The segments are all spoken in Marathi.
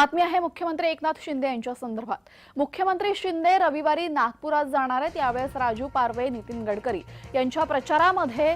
बातमी आहे मुख्यमंत्री एकनाथ शिंदे यांच्या संदर्भात. मुख्यमंत्री शिंदे रविवारी नागपुरात जाणार आहेत. यावेळेस राजू पारवे नितीन गडकरी यांच्या प्रचारामध्ये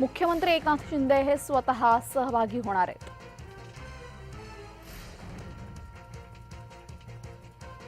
मुख्यमंत्री एकनाथ शिंदे हे स्वतः सहभागी होणार आहेत.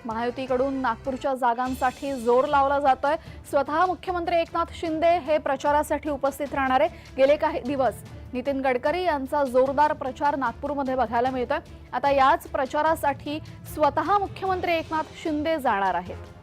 महायुतीकडून नागपूरच्या जागांसाठी जोर लावला जातोय. स्वतः मुख्यमंत्री एकनाथ शिंदे हे प्रचारासाठी उपस्थित राहणार. आहे गेले काही दिवस नितीन गडकरी यांचा जोरदार प्रचार नागपूरमध्ये बघायला मिळतोय. आता याच प्रचारासाठी स्वतः मुख्यमंत्री एकनाथ शिंदे जाणार आहेत.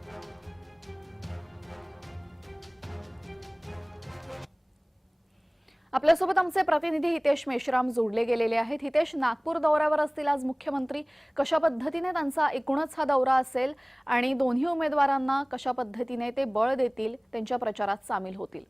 आपल्यासोबत आमचे प्रतिनिधी हितेश मेश्राम जोडले गेलेले आहेत. हितेश नागपूर दौऱ्यावर असतील आज मुख्यमंत्री कशा पद्धतीने त्यांचा एकूणच हा दौरा असेल आणि दोन्ही उमेदवारांना कशा पद्धतीने ते बळ देतील त्यांच्या प्रचारात सामील होतील?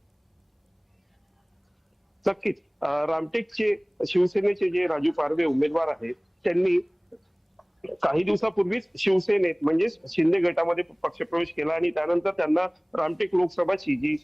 नक्कीच. रामटेकचे शिवसेनेचे जे राजू पारवे उमेदवार आहेत त्यांनी काही दिवसापूर्वीच शिवसेनेत म्हणजेच शिंदे गटामध्ये पक्षप्रवेश केला आणि त्यानंतर त्यांना रामटेक लोकसभाची जी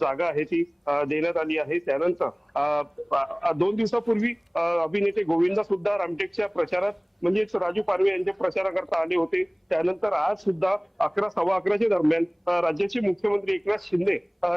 जागा आहे ती देण्यात आली आहे. त्यानंतर दोन दिवसापूर्वी अभिनेते गोविंदा सुद्धा रामटेकच्या प्रचारात म्हणजेच राजू पारवे यांच्या प्रचाराकरता आले होते. त्यानंतर आज सुद्धा अकरा सव्वा अकराच्या दरम्यान राज्याचे मुख्यमंत्री एकनाथ शिंदे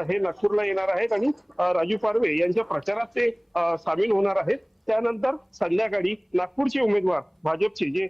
हे नागपूरला येणार आहेत आणि राजू पारवे यांच्या प्रचारात ते सामील होणार आहेत. त्यानंतर संध्याकाळी नागपूरचे उमेदवार भाजपचे जे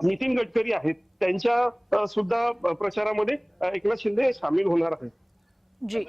नितीन गडकरी आहेत. त्यांच्या सुद्धा प्रचारामध्ये एकनाथ शिंदे सामील होणार आहेत. जी.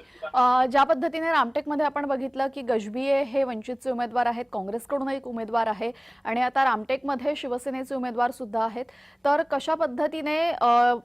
ज्या पद्धतीने रामटेकमध्ये आपण बघितलं की गजबिये हे वंचितचे उमेदवार आहेत काँग्रेसकडून एक उमेदवार आहे आणि आता रामटेकमध्ये शिवसेनेचे उमेदवार सुद्धा आहेत. तर कशा पद्धतीने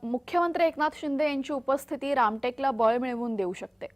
मुख्यमंत्री एकनाथ शिंदे यांची उपस्थिती रामटेकला बळ मिळवून देऊ शकते?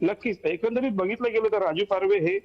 नक्कीच. एकंदरीत बघितलं गेलं तर राजू पारवे हे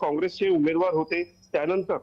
काँग्रेसचे उमेदवार होते. त्यानंतर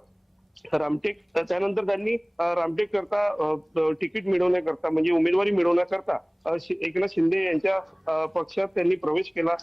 रामटेक त्यानंतर त्यांनी रामटेक करता तिकीट मिळवण्याकरता म्हणजे उमेदवारी मिळवण्याकरता एकनाथ शिंदे यांच्या पक्षात त्यांनी प्रवेश केला.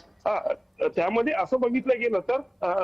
त्यामध्ये असं बघितलं गेलं तर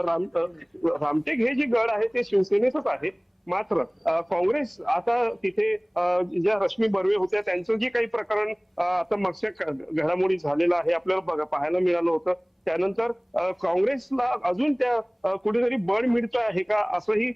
राम रामटेक हे जे गड आहे ते शिवसेनेचंच आहे. मात्र काँग्रेस आता तिथे ज्या रश्मी बर्वे होत्या त्यांचं जे काही प्रकरण आता मागच्या घडामोडी झालेलं आहे आपल्याला बघा पाहायला मिळालं होतं. त्यानंतर काँग्रेसला अजून त्या कुठेतरी बळ मिळतं आहे का असंही.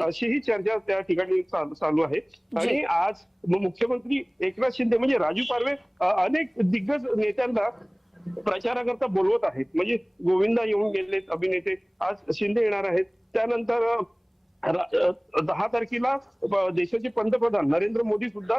अशीही चर्चा त्या ठिकाणी चाल- आहे. आणि आज मुख्यमंत्री एकनाथ शिंदे म्हणजे राजू पारवे अनेक दिग्गज नेत्यांना प्रचाराकरता बोलवत आहेत. म्हणजे गोविंदा येऊन गेलेत अभिनेते आज शिंदे येणार आहेत. त्यानंतर दहा तारखेला देशाचे पंतप्रधान नरेंद्र मोदी सुद्धा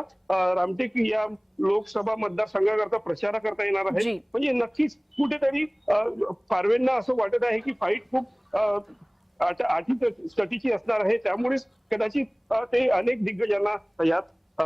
रामटेक या लोकसभा मतदारसंघाकरता प्रचाराकरता येणार जी. आहेत म्हणजे नक्कीच कुठेतरी पारवेंना असं वाटत आहे की फाईट खूप आठी तटीची असणार आहे. त्यामुळेच कदाचित ते अनेक दिग्गजांना यात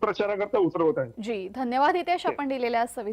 प्रचाराकरता उतरवत आहेत. जी. धन्यवाद हितेश आपण दिलेल्या सविस्तर